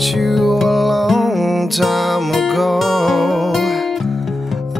about you a long time ago.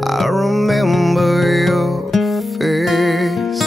I remember your face.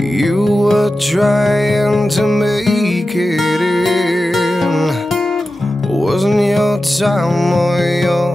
You were trying to make it in. Wasn't your time or your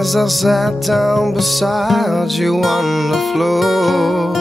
As I sat down beside you on the floor,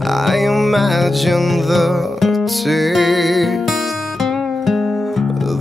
I imagined the taste.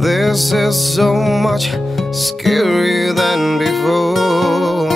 This is so much scarier than before,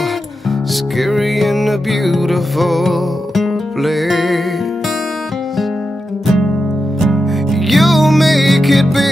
scary in a beautiful place. You make it be.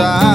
side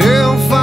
I'll find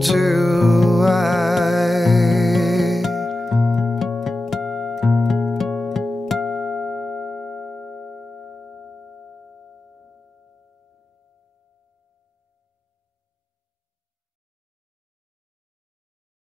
to